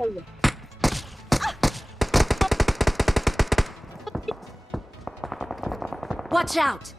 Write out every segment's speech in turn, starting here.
सही Watch out!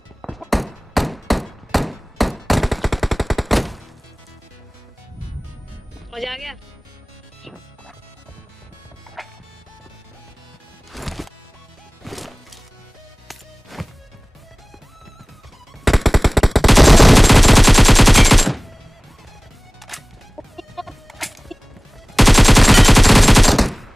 आ गया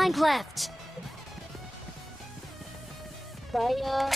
Flank left. Fire.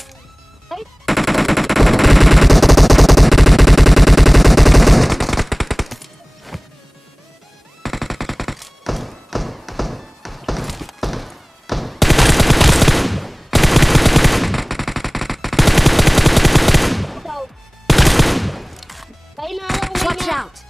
Watch out!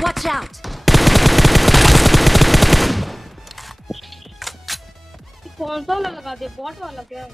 Watch out! कौन सा वाला लगा दे बॉट वाला क्या?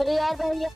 अरे यार है क्या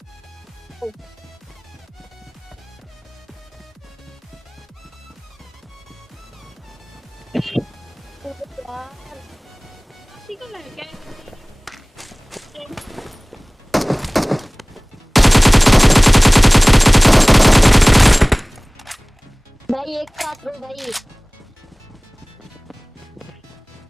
भाई, एक साथ रो भाई।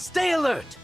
Stay alert!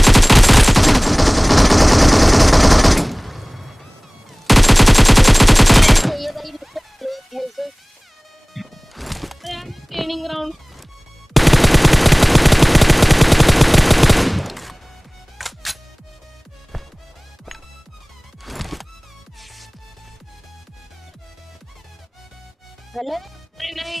हेलो? नहीं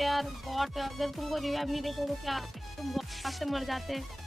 यार, बॉट, अगर तुमको रिवाइव नहीं देखो तो क्या? तुम बॉट से मर जाते।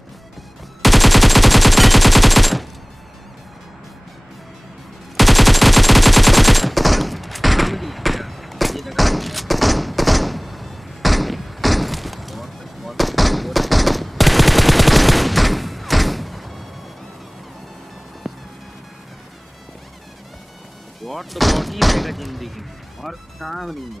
वॉट तो बहुत ही रहेगा ज़िंदगी और काम नहीं है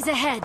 Enemies ahead!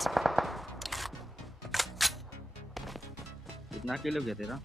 कितना किलो गया तेरा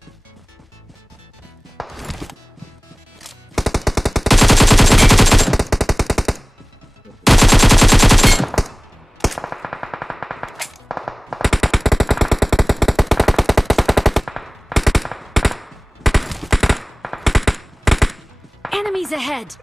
Enemies ahead!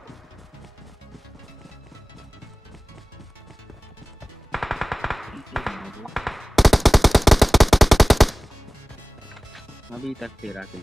अभी तक तेरा किल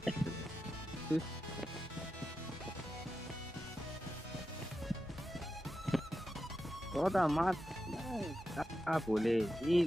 चौदह मार। क्या बोले? ये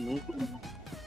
नू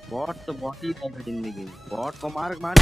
बॉट तो बहुत ही ज़िंदगी बॉट को मार मार।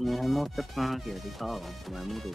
मेमो तक कहाँ गया दिखाओ मेमो तो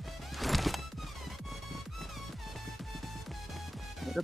मेरा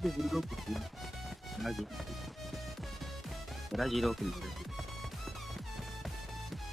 मेरा ज़ीरो मेरा ज़ीरो किल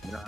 मेरा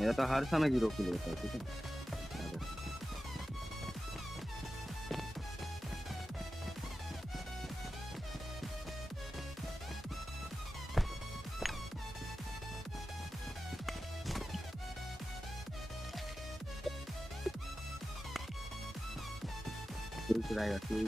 मेरा तो हर समय ज़ीरो किल होता है ठीक है फिर चलाएगा फिर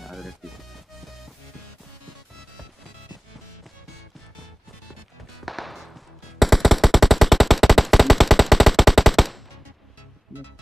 याद रखिए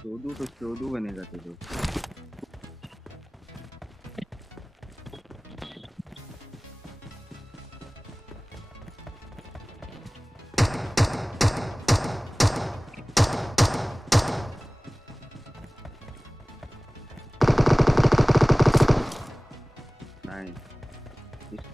चौदू तो चौदू बनेगा तो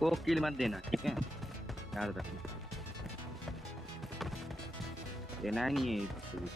इसको किल मत देना ठीक है याद रखना देना ही नहीं है इसको भी।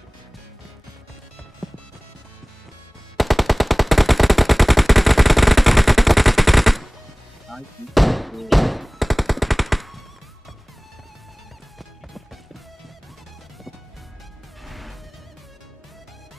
आज की-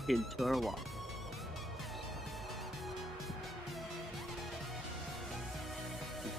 Kill Chorwa.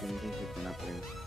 sentencias en la prensa.